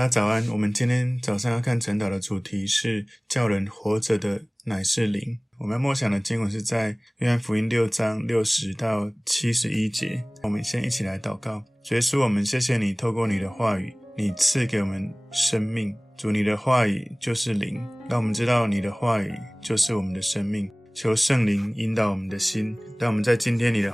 大家早安。我们今天早上要看晨祷的主题是叫人活着的乃是灵。我们默想的经文是在约翰福音六章六十到七十一节。我们先一起来祷告。主耶稣，我们谢谢你，透过你的话语，你赐给我们生命。主，你的话语就是灵，让我们知道你的话语就是我们的生命。求圣灵引导我们的心，让我们在今天你的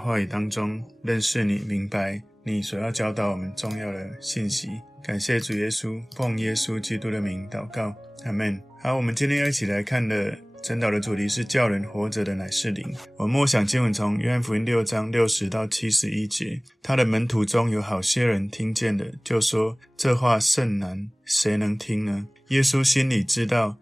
话语当中认识你，明白你所要教导我们重要的信息。感谢主耶稣，奉耶稣基督的名祷告，阿门。好，我们今天要一起来看的晨祷的主题是叫人活着的乃是灵。我们默想经文从约翰福音六章六十到七十一节。他的门徒中有好些人听见了，就说：这话甚难，谁能听呢？耶稣心里知道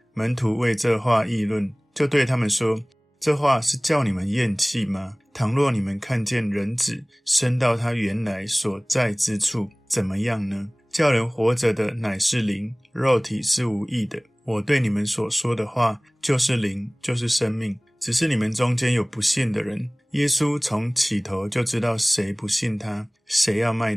门徒为这话议论，就对他们说：这话是叫你们厌弃吗？倘若你们看见人子升到他原来所在之处，怎么样呢？叫人活着的乃是灵，肉体是无益的。我对你们所说的话就是灵，就是生命。只是你们中间有不信的人。耶稣从起头就知道谁不信他，谁要卖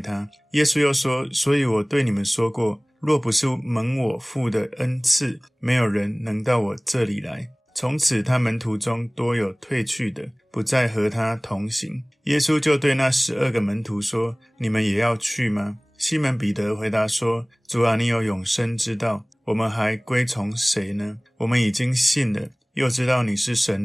他。耶稣又说：所以我对你们说过，若不是蒙我父的恩赐，没有人能到我这里来。从此，他门徒中多有退去的，不再和他同行。耶稣就对那十二个门徒说：你们也要去吗？西门彼得回答说：“主啊，你有永生之道，我们还归从谁呢？我们已经信了，又知道你是神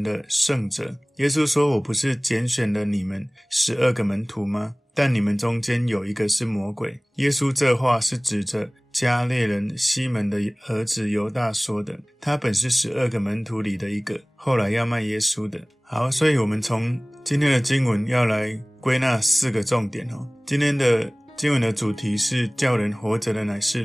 的圣者。”耶稣说：“我不是拣选了你们十二个门徒吗？但你们中间有一个是魔鬼。”耶稣这话是指着加列人西门的儿子犹大说的。他本是十二个门徒里的一个，后来要卖耶稣的。好，所以我们从今天的经文要来归纳四个重点哦。今天的。经文的主题是叫人活着的乃是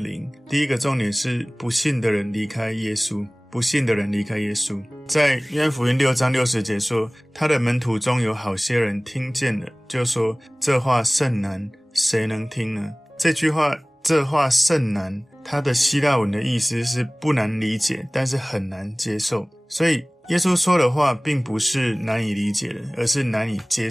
灵。第一个重点是不信的人离开耶稣，不信的人离开耶稣。在约翰福音六章六十节说，他的门徒中有好些人听见了，就说这话甚难，谁能听呢？这句话这话甚难，它的希腊文的意思是不难理解，但是很难接受。所以耶稣说的话并不是难以理解的，而是难以接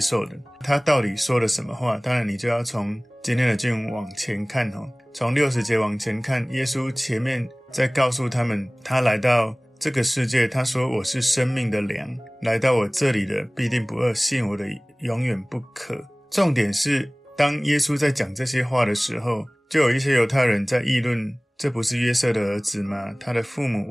受的。他到底说了什么话？当然，你就要从今天的经文往前看哦，从六十节往前看，耶稣前面在告诉他们，他来到这个世界，他说：“我是生命的粮，来到我这里的必定不饿，信我的永远不渴。”重点是，当耶稣在讲这些话的时候，就有一些犹太人在议论：“这不是约瑟的儿子吗？他的父母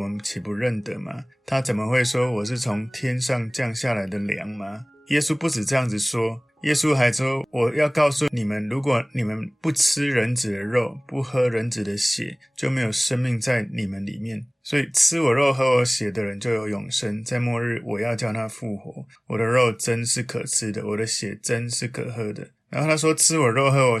我们岂不认得吗？他怎么会说我是从天上降下来的粮吗？”耶稣不止这样子说。耶稣还说：“我要告诉你们，如果你们不吃人子的肉，不喝人子的血，就没有生命在你们里面。所以吃我肉、喝我血的人就有永生，在末日我要叫他复活。我的肉真是可吃的，我的血真是可喝的。”然后他说：“吃我肉、喝我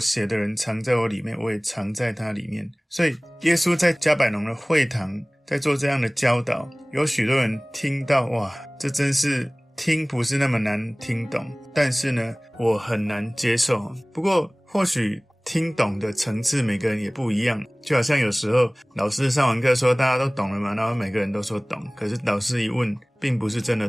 血的人藏在我里面，我也藏在他里面。”所以耶稣在迦百农的会堂在做这样的教导，有许多人听到，哇，这真是。听不是那么难听懂，但是呢，我很难接受。不过，或许听懂的层次每个人也不一样。就好像有时候老师上完课说大家都懂了嘛，然后每个人都说懂，可是老师一问，并不是真的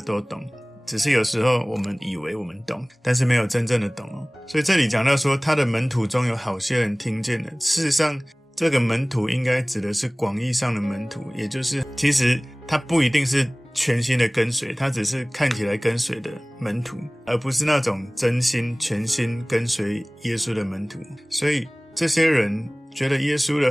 都懂，只是有时候我们以为我们懂，但是没有真正的懂哦。所以这里讲到说，他的门徒中有好些人听见了。事实上，这个门徒应该指的是广义上的门徒，也就是其实他不一定是。全心的跟随，他只是看起来跟随的门徒，而不是那种真心全心跟随耶稣的门徒。所以这些人觉得耶稣的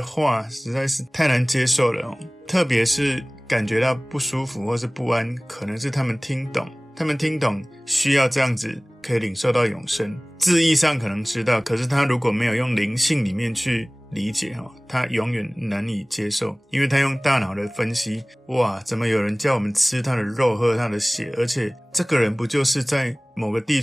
话实在是太难接受了，特别是感觉到不舒服或是不安，可能是他们听懂，他们听懂需要这样子可以领受到永生，字义上可能知道，可是他如果没有用灵性里面去。理解哈，他永远难以接受，因为他用大脑的分析，哇，怎么有人叫我们吃他的肉，喝他的血？而且这个人不就是在某个地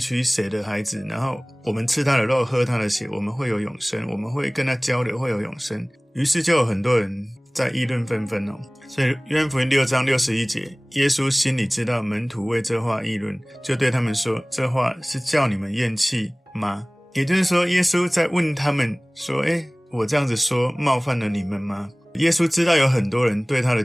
区谁的孩子？然后我们吃他的肉，喝他的血，我们会有永生，我们会跟他交流，会有永生。于是就有很多人在议论纷纷哦。所以约翰福音六章六十一节，耶稣心里知道门徒为这话议论，就对他们说：“这话是叫你们厌弃吗？”也就是说，耶稣在问他们说：“诶。”我这样子说冒犯了你们吗？耶稣知道有很多人对他的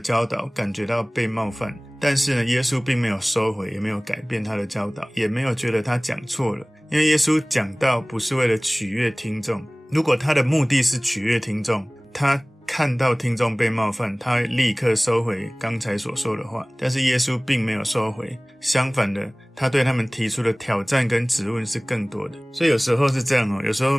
教导感觉到被冒犯，但是呢，耶稣并没有收回，也没有改变他的教导，也没有觉得他讲错了。因为耶稣讲道不是为了取悦听众，如果他的目的是取悦听众，他看到听众被冒犯，他会立刻收回刚才所说的话。但是耶稣并没有收回，相反的，他对他们提出的挑战跟质问是更多的。所以有时候是这样哦，有时候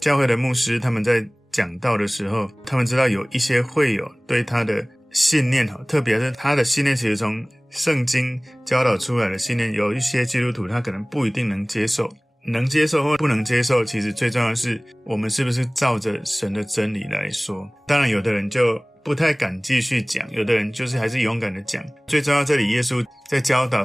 教会的牧师他们在讲道的时候，他们知道有一些会友对他的信念哈，特别是他的信念其实从圣经教导出来的信念，有一些基督徒他可能不一定能接受。能接受或不能接受，其实最重要的是我们是不是照着神的真理来说。当然，有的人就不太敢继续讲，有的人就是还是勇敢的讲。最重要，这里耶稣在教导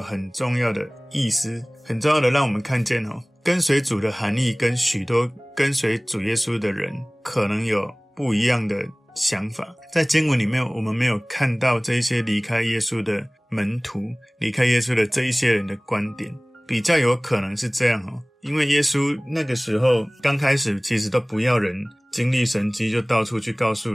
很重要的意思，很重要的让我们看见哦，跟随主的含义跟许多跟随主耶稣的人可能有不一样的想法。在经文里面，我们没有看到这一些离开耶稣的门徒，离开耶稣的这一些人的观点，比较有可能是这样哦。因为耶稣那个时候刚开始，其实都不要人经历神迹，就到处去告诉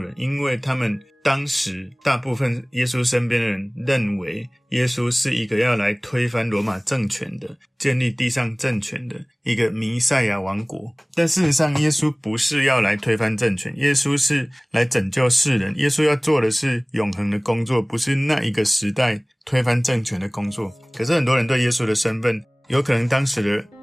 人，因为他们当时大部分耶稣身边的人认为耶稣是一个要来推翻罗马政权的、建立地上政权的一个弥赛亚王国。但事实上，耶稣不是要来推翻政权，耶稣是来拯救世人。耶稣要做的是永恒的工作，不是那一个时代推翻政权的工作。可是很多人对耶稣的身份，有可能当时的。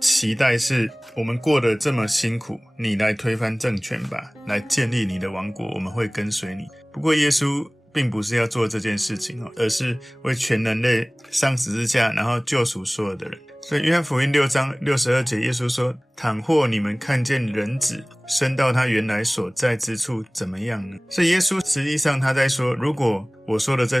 期待是我们过得这么辛苦，你来推翻政权吧，来建立你的王国，我们会跟随你。不过耶稣并不是要做这件事情哦，而是为全人类上十字架，然后救赎所有的人。所以约翰福音六章六十二节，耶稣说：“倘或你们看见人子升到他原来所在之处，怎么样呢？”所以耶稣实际上他在说：“如果我说的这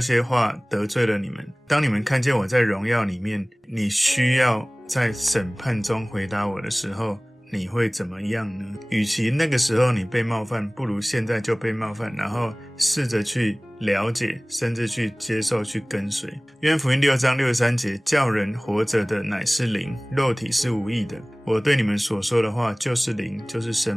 些话得罪了你们，当你们看见我在荣耀里面，你需要。”在审判中回答我的时候，你会怎么样呢？与其那个时候你被冒犯，不如现在就被冒犯，然后试着去了解，甚至去接受、去跟随。约翰福音六章六十三节：叫人活着的乃是灵，肉体是无益的。我对你们所说的话就是灵，就是生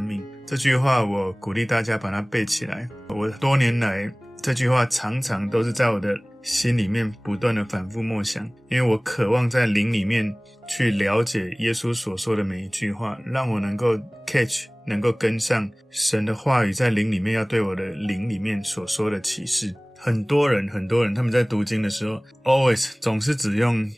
命。这句话我鼓励大家把它背起来。我多年来这句话常常都是在我的。心里面不断的反复默想，因为我渴望在灵里面去了解耶稣所说的每一句话，让我能够 catch，能够跟上神的话语在灵里面要对我的灵里面所说的启示。很多人，很多人他们在读经的时候，always 总是只用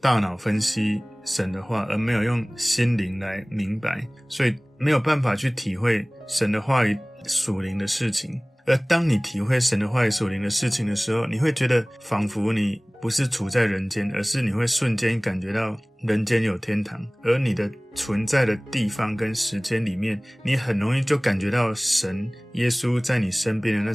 大脑分析神的话，而没有用心灵来明白，所以没有办法去体会神的话语属灵的事情。而当你体会神的话语属灵的事情的时候，你会觉得仿佛你不是处在人间，而是你会瞬间感觉到人间有天堂，而你的存在的地方跟时间里面，你很容易就感觉到神、耶稣在你身边的那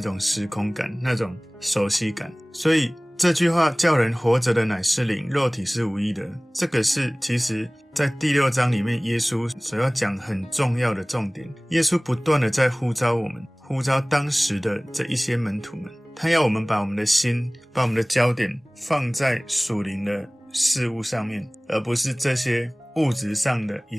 种时空感、那种熟悉感。所以这句话叫人活着的乃是灵，肉体是无益的。这个是其实在第六章里面耶稣所要讲很重要的重点。耶稣不断的在呼召我们。呼召当时的这一些门徒们，他要我们把我们的心、把我们的焦点放在属灵的事物上面，而不是这些物质上的一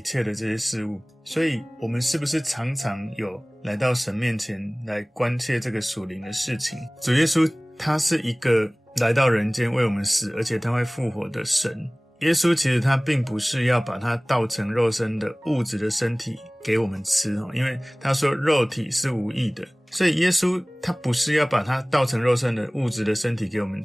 切的这些事物。所以，我们是不是常常有来到神面前来关切这个属灵的事情？主耶稣他是一个来到人间为我们死，而且他会复活的神。耶稣其实他并不是要把它倒成肉身的物质的身体。给我们吃哦，因为他说肉体是无益的，所以耶稣他不是要把它倒成肉身的物质的身体给我们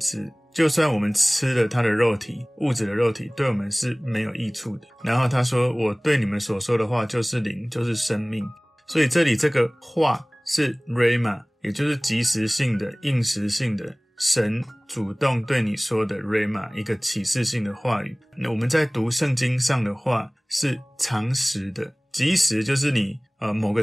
吃，就算我们吃了他的肉体，物质的肉体，对我们是没有益处的。然后他说：“我对你们所说的话就是灵，就是生命。”所以这里这个话是 Rhema，也就是即时性的、应时性的，神主动对你说的 Rhema，一个启示性的话语。那我们在读圣经上的话是常识的。即时就是你呃某个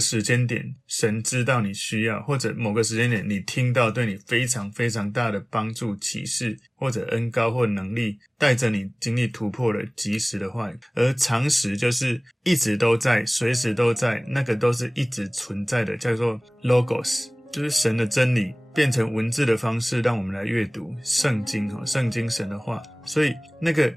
时间点，神知道你需要，或者某个时间点你听到对你非常非常大的帮助、启示或者恩膏或能力，带着你经历突破的即时的话语。而常识就是一直都在，随时都在，那个都是一直存在的，叫做 Logos，就是神的真理变成文字的方式，让我们来阅读圣经哈，圣经神的话。所以那个。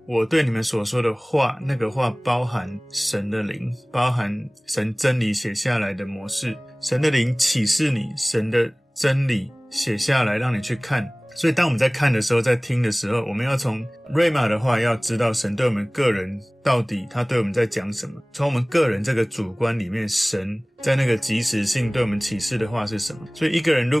我对你们所说的话，那个话包含神的灵，包含神真理写下来的模式，神的灵启示你，神的真理写下来让你去看。所以当我们在看的时候，在听的时候，我们要从瑞玛的话，要知道神对我们个人到底他对我们在讲什么。从我们个人这个主观里面，神在那个即时性对我们启示的话是什么。所以一个人如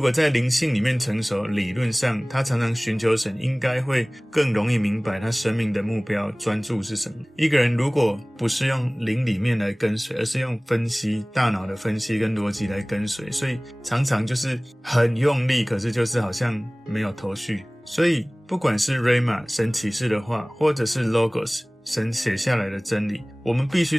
果在灵性里面成熟，理论上他常常寻求神，应该会更容易明白他生命的目标专注是什么。一个人如果不是用灵里面来跟随，而是用分析大脑的分析跟逻辑来跟随，所以常常就是很用力，可是就是好像没有头绪。所以不管是 Rhema 神启示的话，或者是 Logos 神写下来的真理，我们必须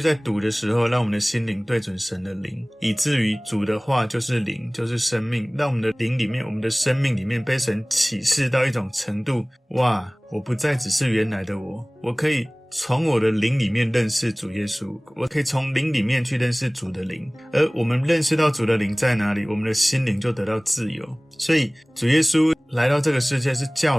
在读的时候，让我们的心灵对准神的灵，以至于主的话就是灵，就是生命，让我们的灵里面，我们的生命里面被神启示到一种程度，哇！我不再只是原来的我，我可以。从我的灵里面认识主耶稣，我可以从灵里面去认识主的灵，而我们认识到主的灵在哪里，我们的心灵就得到自由。所以主耶稣来到这个世界是叫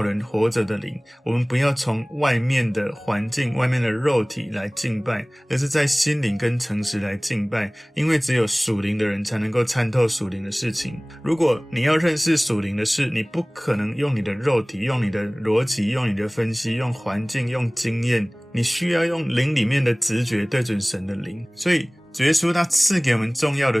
人活着的灵，我们不要从外面的环境、外面的肉体来敬拜，而是在心灵跟诚实来敬拜。因为只有属灵的人才能够参透属灵的事情。如果你要认识属灵的事，你不可能用你的肉体、用你的逻辑、用你的分析、用环境、用经验。你需要用灵里面的直觉对准神的灵，所以主耶稣他赐给我们重要的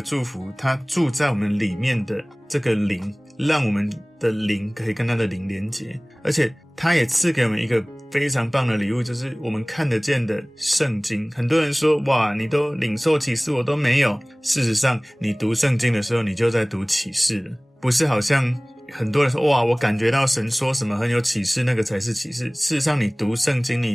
祝福，他住在我们里面的这个灵，让我们的灵可以跟他的灵连接，而且他也赐给我们一个非常棒的礼物，就是我们看得见的圣经。很多人说，哇，你都领受启示，我都没有。事实上，你读圣经的时候，你就在读启示了，不是好像。很多人说哇，我感觉到神说什么很有启示，那个才是启示。事实上，你读圣经，你已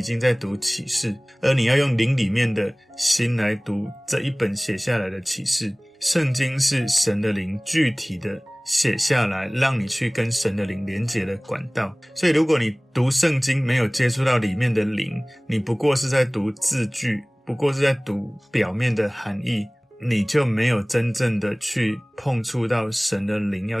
经在读启示，而你要用灵里面的心来读这一本写下来的启示。圣经是神的灵具体的写下来，让你去跟神的灵连接的管道。所以，如果你读圣经没有接触到里面的灵，你不过是在读字句，不过是在读表面的含义。你就没有真正的去碰触到神的灵要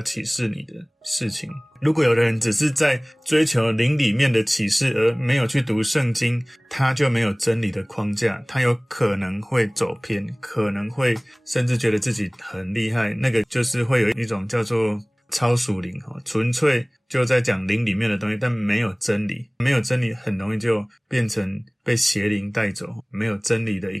启示你的事情。如果有的人只是在追求灵里面的启示，而没有去读圣经，他就没有真理的框架，他有可能会走偏，可能会甚至觉得自己很厉害。那个就是会有一种叫做超属灵哈，纯粹就在讲灵里面的东西，但没有真理，没有真理很容易就变成被邪灵带走，没有真理的一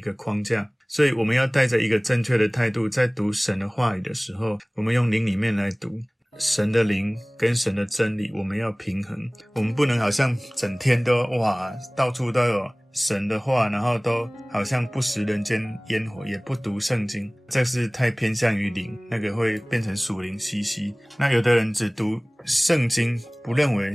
个框架。所以我们要带着一个正确的态度，在读神的话语的时候，我们用灵里面来读神的灵跟神的真理，我们要平衡。我们不能好像整天都哇，到处都有神的话，然后都好像不食人间烟火，也不读圣经，这是太偏向于灵，那个会变成属灵兮兮。那有的人只读圣经，不认为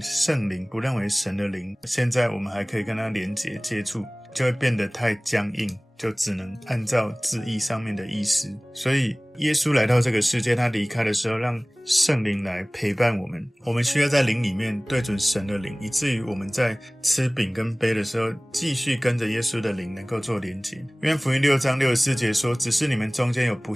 圣灵，不认为神的灵，现在我们还可以跟他连接接触，就会变得太僵硬。就只能按照字义上面的意思，所以耶稣来到这个世界，他离开的时候，让圣灵来陪伴我们。我们需要在灵里面对准神的灵，以至于我们在吃饼跟杯的时候，继续跟着耶稣的灵能够做连接。因为福音六章六十四节说：“只是你们中间有不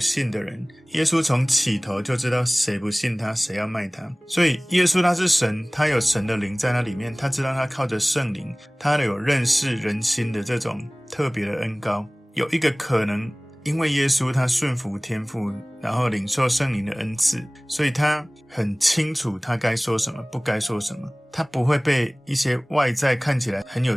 信的人。”耶稣从起头就知道谁不信他，谁要卖他。所以耶稣他是神，他有神的灵在那里面，他知道他靠着圣灵，他有认识人心的这种特别的恩膏。有一个可能，因为耶稣他顺服天父，然后领受圣灵的恩赐，所以他很清楚他该说什么，不该说什么。他不会被一些外在看起来很有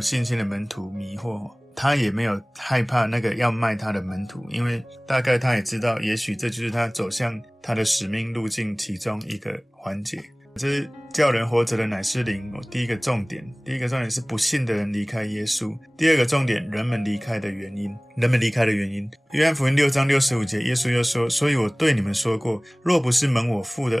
信心的门徒迷惑，他也没有害怕那个要卖他的门徒，因为大概他也知道，也许这就是他走向他的使命路径其中一个环节。这叫人活着的乃是灵。第一个重点，第一个重点是不信的人离开耶稣。第二个重点，人们离开的原因，人们离开的原因。约翰福音六章六十五节，耶稣又说：“所以我对你们说过，若不是蒙我父的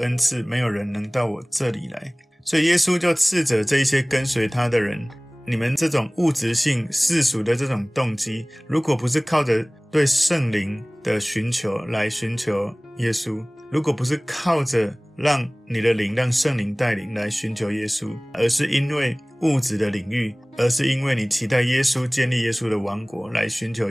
恩赐，没有人能到我这里来。”所以耶稣就斥责这一些跟随他的人：你们这种物质性世俗的这种动机，如果不是靠着对圣灵的寻求来寻求耶稣，如果不是靠着让你的灵，让圣灵带领来寻求耶稣，而是因为物质的领域，而是因为你期待耶稣建立耶稣的王国来寻求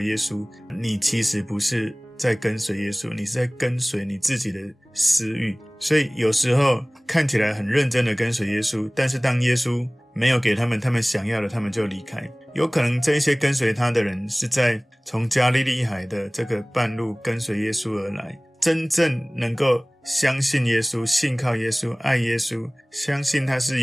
耶稣，你其实不是在跟随耶稣，你是在跟随你自己的私欲。所以有时候看起来很认真的跟随耶稣，但是当耶稣没有给他们他们想要的，他们就离开。有可能这一些跟随他的人是在从加利利海的这个半路跟随耶稣而来，真正能够。相信耶稣、信靠耶稣、爱耶稣，相信他是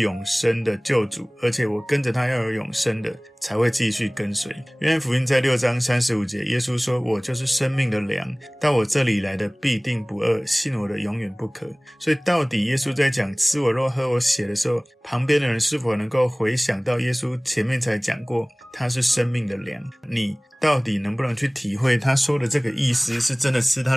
永生的救主，而且我跟着他要有永生的，才会继续跟随。约翰福音在六章三十五节，耶稣说：“我就是生命的粮，到我这里来的必定不饿，信我的永远不渴。”所以，到底耶稣在讲吃我肉、喝我血的时候，旁边的人是否能够回想到耶稣前面才讲过他是生命的粮？你到底能不能去体会他说的这个意思？是真的吃他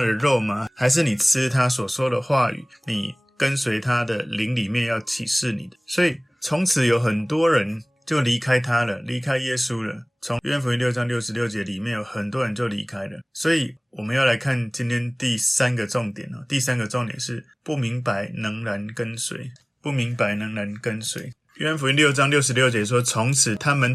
的肉吗？还是你吃他所说的话语？你跟随他的灵里面要启示你的？所以，从此有很多人。就离开他了，离开耶稣了。从约翰福音六章六十六节里面有很多人就离开了，所以我们要来看今天第三个重点哦。第三个重点是不明白仍然跟随，不明白仍然跟随。约翰福音六章六十六节说：“从此他门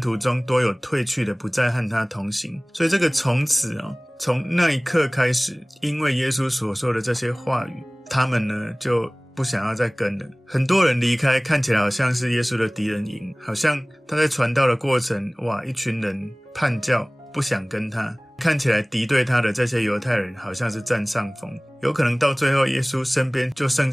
徒中多有退去的，不再和他同行。”所以这个从此哦，从那一刻开始，因为耶稣所说的这些话语，他们呢就。不想要再跟了，很多人离开，看起来好像是耶稣的敌人赢，好像他在传道的过程，哇，一群人叛教，不想跟他，看起来敌对他的这些犹太人好像是占上风，有可能到最后耶稣身边就剩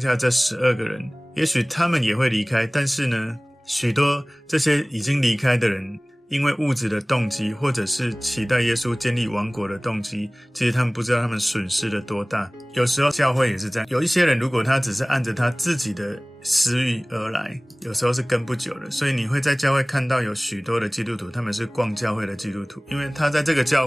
下这十二个人，也许他们也会离开，但是呢，许多这些已经离开的人。因为物质的动机，或者是期待耶稣建立王国的动机，其实他们不知道他们损失了多大。有时候教会也是这样，有一些人如果他只是按着他自己的私欲而来，有时候是跟不久的。所以你会在教会看到有许多的基督徒，他们是逛教会的基督徒，因为他在这个教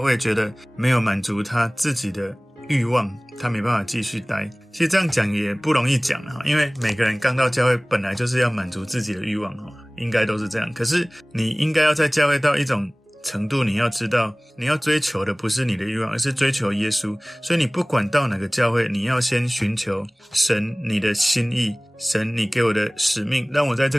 会觉得没有满足他自己的欲望，他没办法继续待。其实这样讲也不容易讲哈，因为每个人刚到教会本来就是要满足自己的欲望哈。应该都是这样，可是你应该要在教会到一种程度，你要知道，你要追求的不是你的欲望，而是追求耶稣。所以你不管到哪个教会，你要先寻求神你的心意，神你给我的使命，让我在这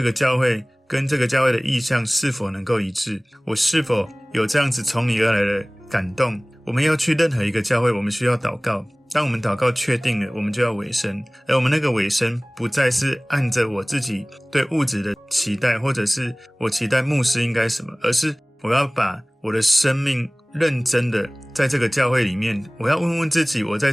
个教会跟这个教会的意向是否能够一致，我是否有这样子从你而来的感动。我们要去任何一个教会，我们需要祷告。当我们祷告确定了，我们就要委身，而我们那个委身不再是按着我自己对物质的期待，或者是我期待牧师应该什么，而是我要把我的生命认真的在这个教会里面，我要问问自己，我在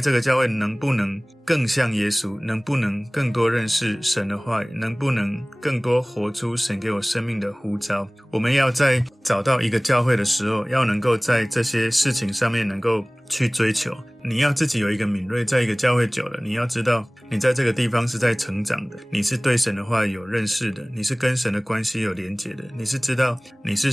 这个教会能不能更像耶稣，能不能更多认识神的话语，能不能更多活出神给我生命的呼召？我们要在找到一个教会的时候，要能够在这些事情上面能够。去追求，你要自己有一个敏锐，在一个教会久了，你要知道，你在这个地方是在成长的，你是对神的话有认识的，你是跟神的关系有连结的，你是知道你是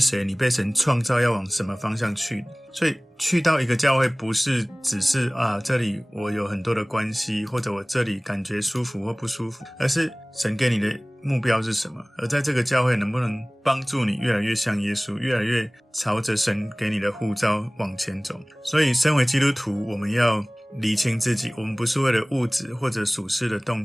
谁，你被神创造要往什么方向去。所以去到一个教会，不是只是啊，这里我有很多的关系，或者我这里感觉舒服或不舒服，而是神给你的。目标是什么？而在这个教会能不能帮助你越来越像耶稣，越来越朝着神给你的护照往前走？所以，身为基督徒，我们要厘清自己，我们不是为了物质或者属世的动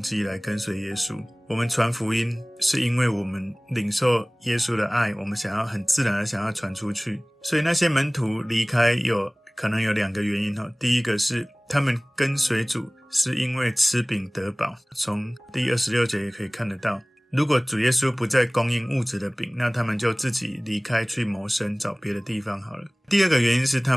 机来跟随耶稣。我们传福音是因为我们领受耶稣的爱，我们想要很自然的想要传出去。所以那些门徒离开有可能有两个原因哈，第一个是他们跟随主是因为吃饼得饱，从第二十六节也可以看得到。如果主耶稣不再供应物质的饼，那他们就自己离开去谋生，找别的地方好了。第二个原因是他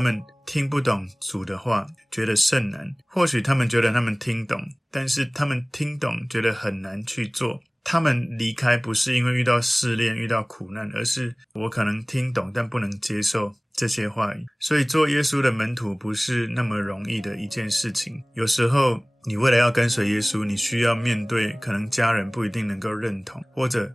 们听不懂主的话，觉得甚难。或许他们觉得他们听懂，但是他们听懂觉得很难去做。他们离开不是因为遇到试炼、遇到苦难，而是我可能听懂，但不能接受这些话语。所以做耶稣的门徒不是那么容易的一件事情。有时候。你为了要跟随耶稣，你需要面对可能家人不一定能够认同，或者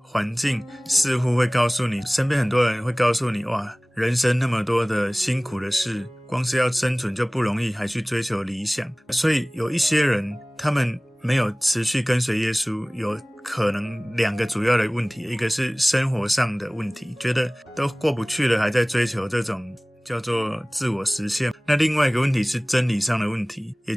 环境似乎会告诉你，身边很多人会告诉你，哇，人生那么多的辛苦的事，光是要生存就不容易，还去追求理想。所以有一些人，他们没有持续跟随耶稣，有可能两个主要的问题，一个是生活上的问题，觉得都过不去了，还在追求这种。叫做自我实现。那另外一个问题是真理上的问题，也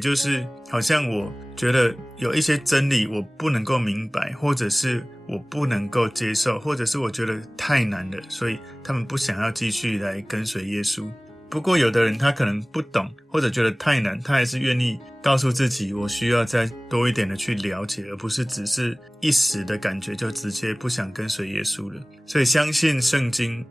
就是好像我觉得有一些真理我不能够明白，或者是我不能够接受，或者是我觉得太难了，所以他们不想要继续来跟随耶稣。不过有的人他可能不懂，或者觉得太难，他还是愿意告诉自己，我需要再多一点的去了解，而不是只是一时的感觉就直接不想跟随耶稣了。所以相信圣经，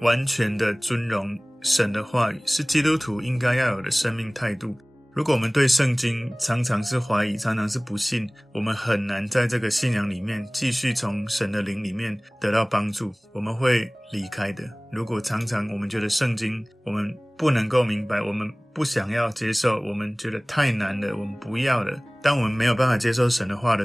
完全的尊荣。神的话语是基督徒应该要有的生命态度。如果我们对圣经常常是怀疑，常常是不信，我们很难在这个信仰里面继续从神的灵里面得到帮助，我们会离开的。如果常常我们觉得圣经我们不能够明白，我们不想要接受，我们觉得太难了，我们不要了。当我们没有办法接受神的话的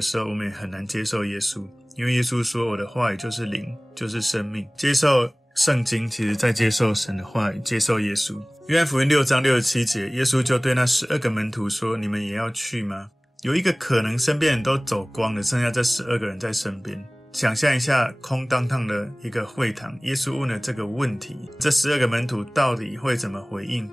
时候，我们也很难接受耶稣，因为耶稣说：“我的话语就是灵，就是生命。”接受圣经，其实在接受神的话，接受耶稣。约翰福音六章六十七节，耶稣就对那十二个门徒说：“你们也要去吗？”有一个可能身边人都走光了，剩下这十二个人在身边。想象一下空荡荡的一个会堂，耶稣问了这个问题，这十二个门徒到底会怎么回应？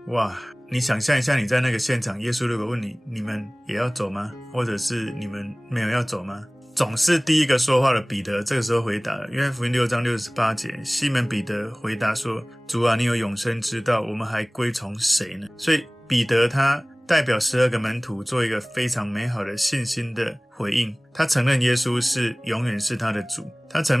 哇！你想象一下，你在那个现场，耶稣如果问你：“你们也要走吗？”或者是“你们没有要走吗？”总是第一个说话的彼得，这个时候回答了。约翰福音六章六十八节，西门彼得回答说：“主啊，你有永生之道，我们还归从谁呢？”所以彼得他代表十二个门徒做一个非常美好的信心的回应。他承认耶稣是永远是他的主。他承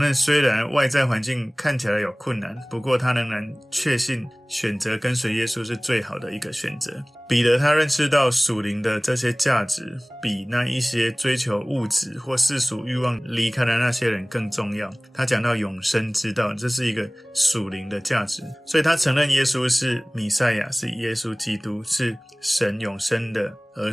认，虽然外在环境看起来有困难，不过他仍然确信选择跟随耶稣是最好的一个选择。彼得他认识到属灵的这些价值，比那一些追求物质或世俗欲望离开的那些人更重要。他讲到永生之道，这是一个属灵的价值，所以他承认耶稣是弥赛亚，是耶稣基督，是神永生的儿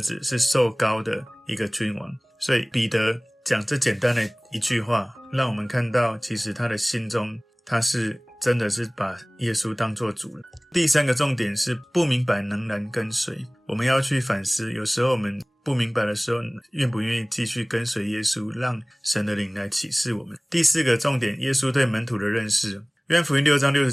子，是受膏的一个君王。所以彼得讲这简单的一句话。让我们看到，其实他的心中，他是真的是把耶稣当作主了。第三个重点是不明白仍然跟随，我们要去反思。有时候我们不明白的时候，愿不愿意继续跟随耶稣，让神的灵来启示我们。第四个重点，耶稣对门徒的认识。约福音六章六十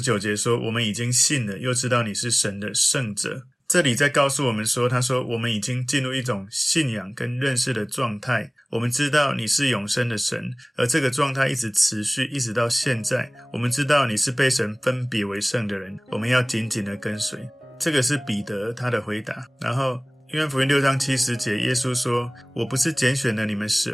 九节说：“我们已经信了，又知道你是神的圣者。”这里在告诉我们说，他说我们已经进入一种信仰跟认识的状态。我们知道你是永生的神，而这个状态一直持续，一直到现在。我们知道你是被神分别为圣的人，我们要紧紧的跟随。这个是彼得他的回答。然后因为福音六章七十节，耶稣说：“我不是拣选了你们十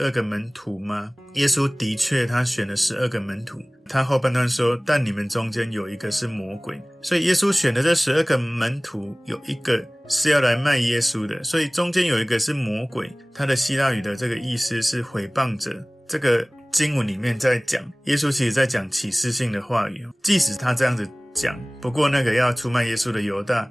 二个门徒吗？”耶稣的确，他选了十二个门徒。他后半段说：“但你们中间有一个是魔鬼。”所以耶稣选的这十二个门徒，有一个是要来卖耶稣的。所以中间有一个是魔鬼。他的希腊语的这个意思是毁谤者。这个经文里面在讲，耶稣其实在讲启示性的话语。即使他这样子讲，不过那个要出卖耶稣的犹大，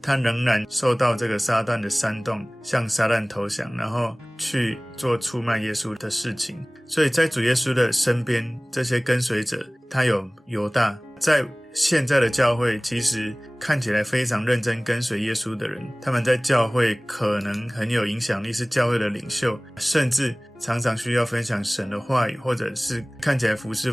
他仍然受到这个撒旦的煽动，向撒旦投降，然后去做出卖耶稣的事情。所以在主耶稣的身边，这些跟随者。他有犹大，在现在的教会，其实看起来非常认真跟随耶稣的人，他们在教会可能很有影响力，是教会的领袖，甚至常常需要分享神的话语，或者是看起来服侍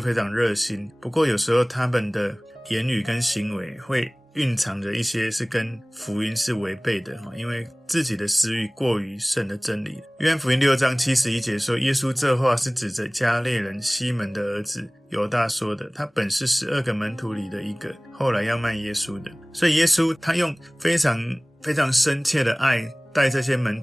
非常热心。不过有时候他们的言语跟行为会。蕴藏着一些是跟福音是违背的哈，因为自己的私欲过于神的真理。约翰福音六章七十一节说，耶稣这话是指着加列人西门的儿子犹大说的，他本是十二个门徒里的一个，后来要卖耶稣的。所以耶稣他用非常非常深切的爱。带这些门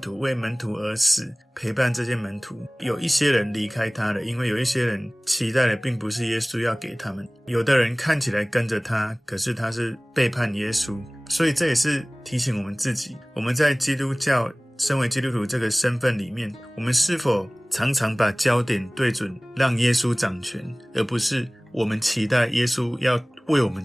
徒，为门徒而死，陪伴这些门徒。有一些人离开他了，因为有一些人期待的并不是耶稣要给他们。有的人看起来跟着他，可是他是背叛耶稣。所以这也是提醒我们自己：我们在基督教身为基督徒这个身份里面，我们是否常常把焦点对准让耶稣掌权，而不是我们期待耶稣要为我们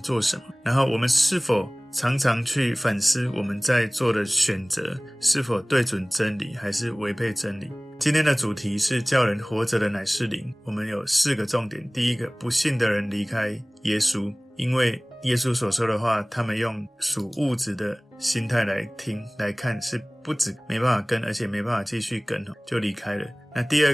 做什么？然后我们是否常常去反思我们在做的选择是否对准真理，还是违背真理。今天的主题是叫人活着的乃是灵。我们有四个重点：第一个，不信的人离开耶稣，因为耶稣所说的话，他们用属物质的心态来听来看，是不止没办法跟，而且没办法继续跟，就离开了。那第二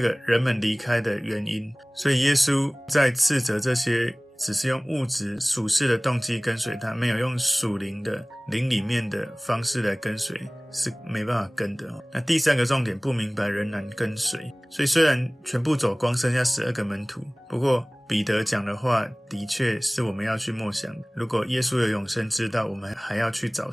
个，人们离开的原因，所以耶稣在斥责这些。只是用物质属世的动机跟随他，没有用属灵的灵里面的方式来跟随，是没办法跟的。那第三个重点，不明白仍然跟随。所以虽然全部走光，剩下十二个门徒，不过彼得讲的话的确是我们要去默想。如果耶稣有永生之道，我们还要去找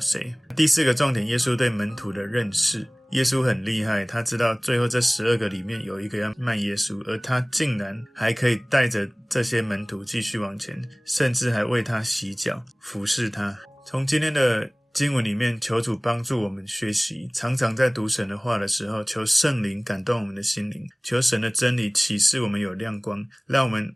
谁？第四个重点，耶稣对门徒的认识。耶稣很厉害，他知道最后这十二个里面有一个要卖耶稣，而他竟然还可以带着这些门徒继续往前，甚至还为他洗脚、服侍他。从今天的经文里面，求主帮助我们学习，常常在读神的话的时候，求圣灵感动我们的心灵，求神的真理启示我们有亮光，让我们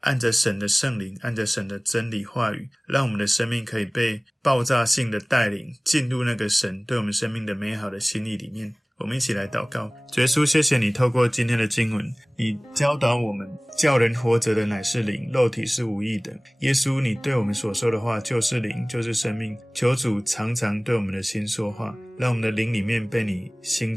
按着神的圣灵，按着神的真理话语，让我们的生命可以被爆炸性的带领进入那个神对我们生命的美好的心意里面。我们一起来祷告，主耶稣，谢谢你透过今天的经文，你教导我们，叫人活着的乃是灵，肉体是无益的。耶稣，你对我们所说的话就是灵，就是生命。求主常常对我们的心说话，让我们的灵里面被你兴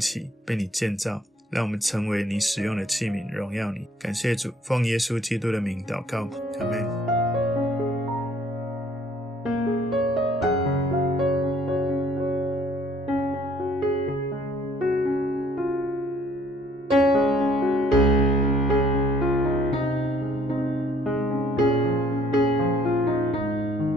起，被你建造，让我们成为你使用的器皿，荣耀你。感谢主，奉耶稣基督的名祷告，阿门。